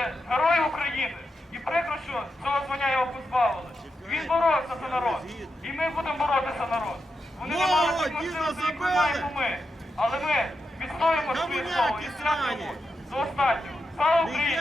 Це герой України. І прикро, що цього звання його позбавили. Він боровся за народ. І ми будемо боротися за народ. Вони не мали Мову, цих можливостей, як ми забили. маємо ми. Але ми відстоїмо своє слово і святимо до останнього. Слава Україні!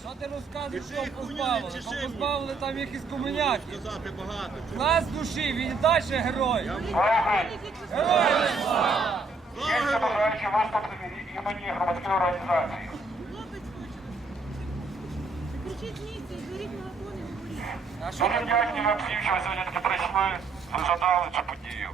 Що ти розказуєш, що позбавили? Що позбавили там якісь комуняки. Сказати багато. Клас душі, він і далі герой. Герой! Слава виступити від імені громадської організації. Дуже вдячні вам всім, що ви сьогодні таки прийшли, ви згадали цю подію.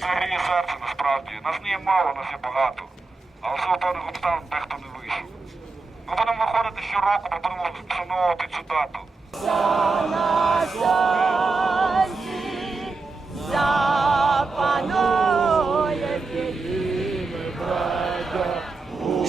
Це гріє серце насправді. Нас не є мало, нас є багато. Але з певних обставин дехто не вийшов. Ми будемо виходити щороку, ми будемо вшановувати цю дату.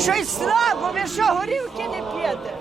щось слабо, ви що горілки не п'єте?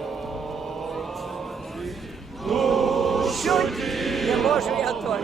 Чуть не можу я то.